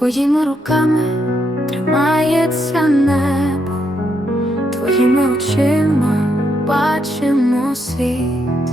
Твоїми руками тримається небо, твоїми очима бачимо світ.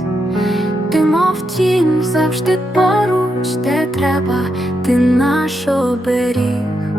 Ти, мов тінь, завжди поруч, де треба, ти наш оберіг,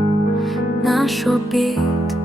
наш обід.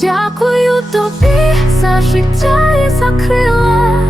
Дякую тобі за життя і за крила.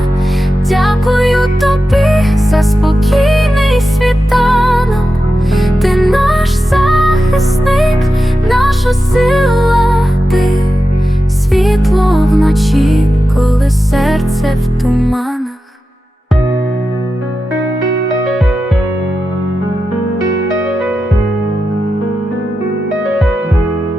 Дякую тобі за спокійний світанок. Наша сила, ти світло вночі, коли серце в туманах.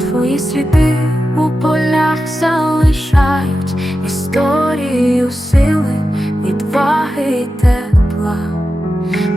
Твої сліди у полях залишають історію сили, відваги й тепла.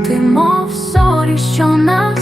Ти мов зорі, що нас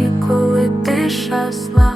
очі, коли ти щасла,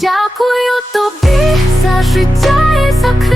Дякую тобі за життя і за крив.